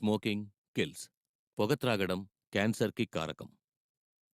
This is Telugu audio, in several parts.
స్మోకింగ్ కిల్స్ పొగ త్రాగడం క్యాన్సర్కి కారకం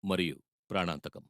మరియు ప్రాణాంతకం.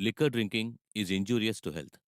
Liquor drinking is injurious to health.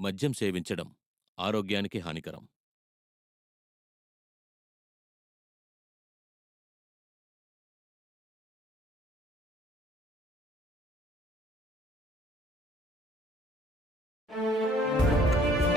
మద్యం సేవించడం ఆరోగ్యానికి హానికరం.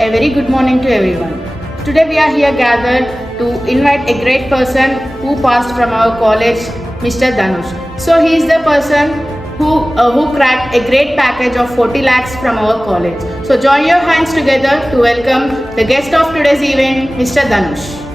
A very good morning to everyone. Today we are here gathered to invite a great person who passed from our college, Mr. Danush. So he is the person who uh, who cracked a great package of 40 lakhs from our college. So join your hands together to welcome the guest of today's event, Mr. Dhanush.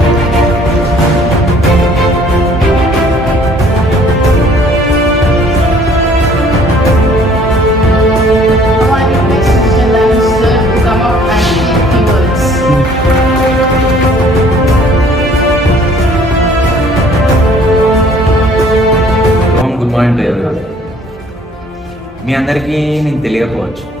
మీ అందరికీ నేను తెలియకపోవచ్చు.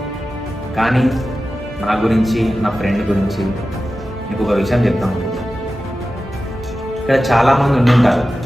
కానీ నా గురించి నా ఫ్రెండ్ గురించి మీకు ఒక విషయం చెప్తాను. ఇక్కడ చాలామంది ఉండుంటారు.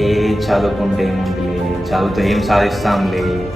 ఏ చదువుకుంటే ఏముందిలే చదువుతో ఏం సాధిస్తాంలే?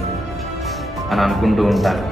అని అనుకుంటూ ఉంటారు.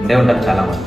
ఉండే ఉంటారు చాలామంది.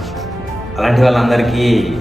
అలాంటి వాళ్ళందరికీ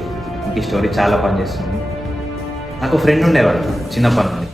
ఈ స్టోరీ చాలా పనిచేస్తుంది. నాకు ఫ్రెండ్ ఉండేవాడు చిన్నప్పటి నుండి.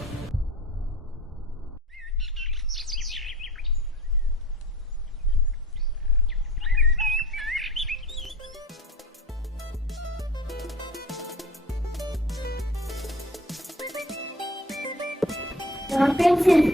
నా పెన్సిల్.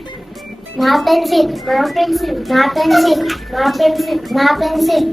నా పెన్సిల్. నా పెన్సిల్. నా పెన్సిల్. నా పెన్సిల్. నా పెన్సిల్.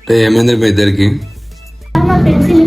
అంటే ఏమైంది మీ ఇద్దరికి? నా పెన్సిల్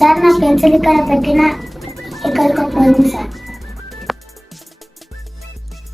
సార్ నా పెన్సిల్ ఇక్కడ పెట్టిన ఇక్కడికి పోయింది సార్.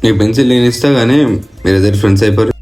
నీ పెన్సిల్ నేను ఇస్తా కానీ మీరు ఇద్దరు ఫ్రెండ్స్ అయిపోరు.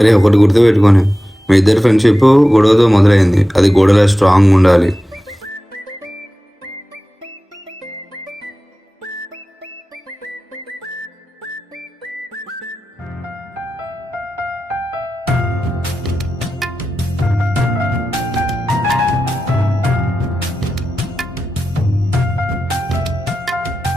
అరే ఒకటి గుర్తు పెట్టుకొని మీ ఇద్దరు ఫ్రెండ్షిప్ గొడవతో మొదలైంది. అది గొడవలో స్ట్రాంగ్ ఉండాలి.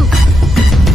Salute.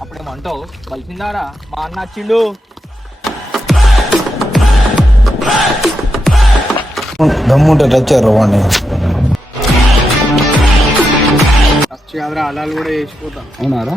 అప్పుడేమో అంటావు బలిసిందారా? మా అన్న వచ్చిండు. దమ్ముంటే తెచ్చారు వాడిని వచ్చి కాదురా అలాలు కూడా వేసిపోతా అవునారా?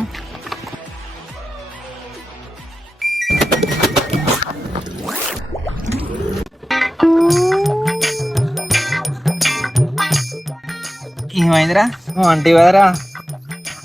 ఏమైందిరా? అంటే కదరా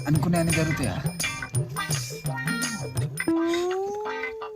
అనుకునే అన్ని జరుగుతాయా?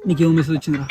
నీకేం మెసేజ్ వచ్చిందిరా?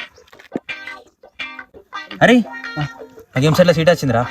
అరే నాకేం సార్లో సీట్ వచ్చిందిరా?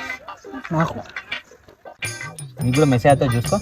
నాకు. నీకు కూడా మెసేజ్ అయితే చూసుకో.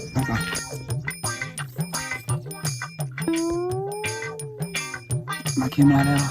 నాకేం రాలేదా?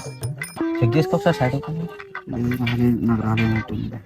చెక్ చేసుకో ఒకసారి స్టార్ట్ అవుతుంది రాలేదు నాకు రాలేనట్టుంది.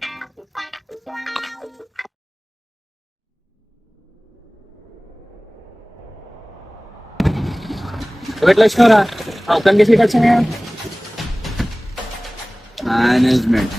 ఎట్లా వచ్చినారా ఒక్కరికి సీట్ వచ్చినాయా? management.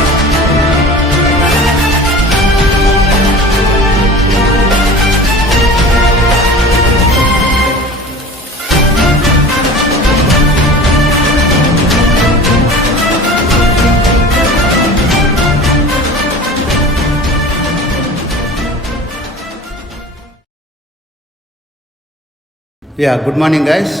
Yeah, good morning, guys.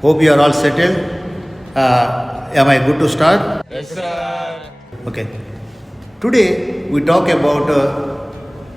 Hope you are all settled. Uh, am I good to start? Yes, sir. Okay. Today, we talk about uh,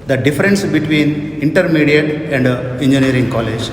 the difference between intermediate and uh, engineering college.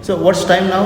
So, what's time now?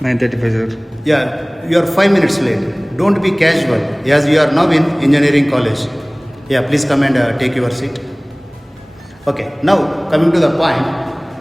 9.35, sir. Yeah, you are 5 minutes late. Don't be casual, as you are now in engineering college. Yeah, please come and uh, take your seat. Okay, now coming to the point.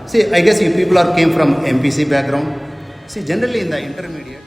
See, I guess you people are came from MPC background. See, generally in the intermediate.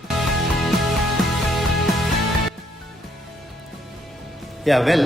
Yeah, well,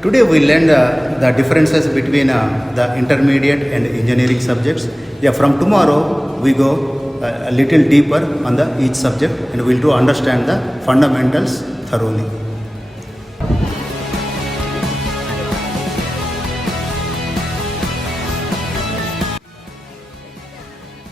today we learned uh, the differences between uh, the intermediate and engineering subjects. Yeah, from tomorrow we go uh, a little deeper on the each subject and we'll to understand the fundamentals thoroughly.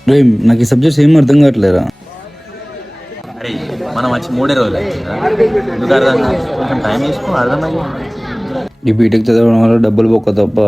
రే నాకు ఈ సబ్జెక్ట్స్ ఏం అర్థం కావట్లేరా అరే మనం వచ్చి మూడే రోజులు? ఎందుకు అర్థం? కొంచెం టైం తీసుకో ఈ బీటెక్ చదవడం వల్ల డబ్బులు పోక తప్ప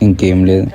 ఇంకేం లేదు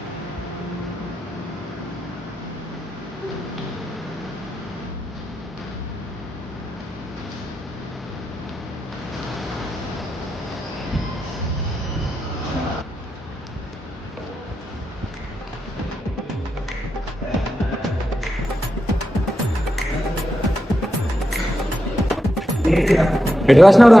ఎటు రాసినావురా?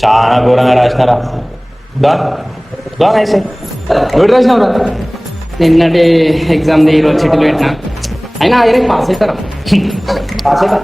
చాలా ఘోరంగా రాసినారా? దా దా నైస్. ఎటు రాసినావురా? నిన్నటి ఎగ్జామ్ ది ఈరోజు చిట్టులు పెట్టినా. అయినా ఐరే పాస్ అవుతారా పాస్ అవుతా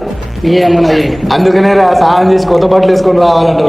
ఏమన్నా అందుకనే రా సాయం చేసి కొత్త బట్టలు వేసుకొని రావాలంటారు.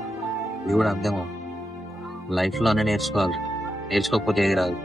ఇది కూడా అంతేమో లైఫ్లోనే నేర్చుకోవాలి. నేర్చుకోకపోతే ఏది రాదు.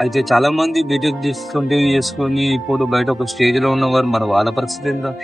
అయితే చాలా మంది బీటెక్ డిస్కంటిన్యూ చేసుకొని ఇప్పుడు బయట ఒక స్టేజ్లో ఉన్నవారు మరి వాళ్ళ పరిస్థితి ఏంటో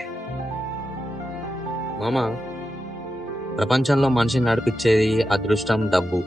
మామ ప్రపంచంలో మనిషిని నడిపించేది అదృష్టం డబ్బు.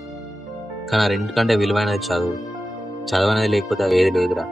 కానీ ఆ రెండుకంటే విలువైనది చదువు. చదువు అనేది లేకపోతే ఏది లేదురా.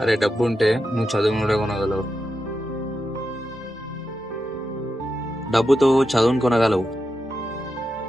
అరే డబ్బు ఉంటే నువ్వు చదువు కొనగలవు. డబ్బుతో చదువుని కొనగలవు.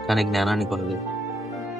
కానీ జ్ఞానాన్ని కొనలేవు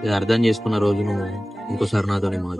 ఇది అర్థం చేసుకున్న రోజు నువ్వు ఇంకోసారి నాతోనే మాట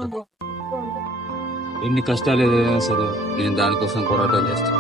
ఎన్ని కష్టాలు ఏదైనా సరే నేను దానికోసం పోరాటం చేస్తాను.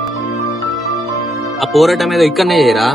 ఆ పోరాటం ఏదో ఇక్కడనే చేయరా?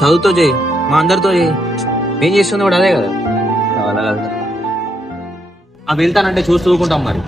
చదువుతో చేయి. మా అందరితో చేయి. నేను చేస్తుంది కూడా అదే కదా. ఆ వెళ్తానంటే చూస్తూ ఊరుకుంటాం మరి.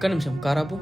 ఒక్క నిమిషం కారాపు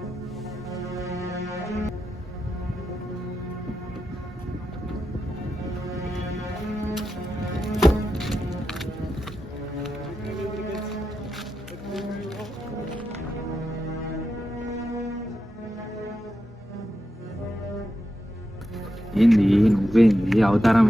ఏంది నువ్వేంది అవతారం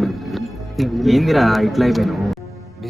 ఏంది? ఏందిరా ఇట్లా అయిపోయినావు?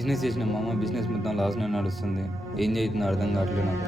బిజినెస్ చేసిన మామ బిజినెస్ మొత్తం లాస్లో నడుస్తుంది. ఏం చేస్తుందో అర్థం కావట్లేదు నాకు.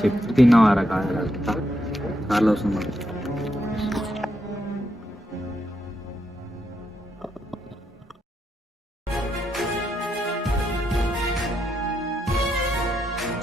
చెప్పు తిన్నావారా కార్లో వస్తున్నా.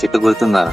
చెట్టు గుర్తుందా?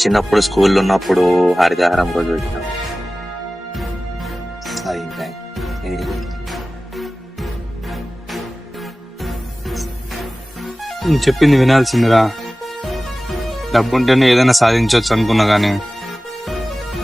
చిన్నప్పుడు స్కూల్లో ఉన్నప్పుడు హరితహారం రోజు వచ్చినాం నువ్వు చెప్పింది వినాల్సిందిరా. డబ్బు ఉంటేనే ఏదైనా సాధించవచ్చు అనుకున్నా కానీ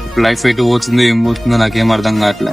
ఇప్పుడు లైఫ్ ఎటు పోతుందో ఏం పోతుందో నాకేం అర్థం కావట్లే.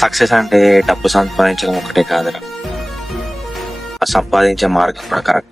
సక్సెస్ అంటే డబ్బు సంపాదించడం ఒకటే కాదురా. ఆ సంపాదించే మార్గం ప్రకారం.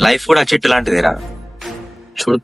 లైఫ్ కూడా చెట్టు లాంటిదిరా. చూడు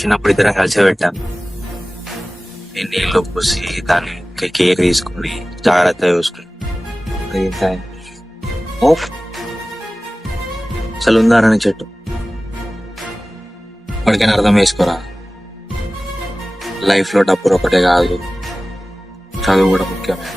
చిన్నప్పుడు ఇద్దరం కలిసి పెట్టాం. నీళ్ళు పూసి పోసి దాన్ని కేర్ తీసుకుని జాగ్రత్తగా చూసుకుని ఓ, అసలు ఉందారని చెట్టు? వాడికైనా అర్థం చేసుకోరా? లైఫ్లో డబ్బులు ఒకటే కాదు చదువు కూడా ముఖ్యమే.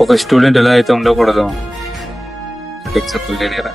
ఒక స్టూడెంట్ ఎలా అయితే ఉండకూడదు ఎగ్జాంపుల్ లేనిరా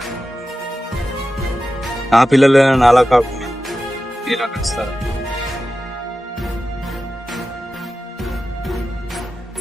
నా పిల్లలు నాలా కాకుండా? ఇలా నడుస్తారు?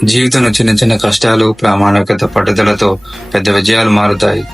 జీవితంలో చిన్న చిన్న కష్టాలు ప్రామాణికత పట్టుదలతో పెద్ద విజయాలు మారుతాయి.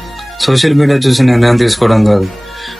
సోషల్ మీడియా చూసి నిర్ణయం తీసుకోవడం కాదు.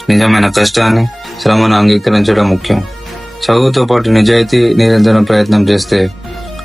నిజమైన కష్టాన్ని శ్రమను అంగీకరించడం ముఖ్యం. చదువుతో పాటు నిజాయితీ నిరంతరం ప్రయత్నం చేస్తే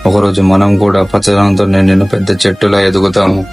ఒకరోజు మనం కూడా పచ్చదనంతో నిండిన పెద్ద చెట్టులా ఎదుగుతాము.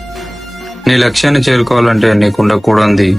నీ లక్ష్యాన్ని చేరుకోవాలంటే నీకు ఉండకూడదు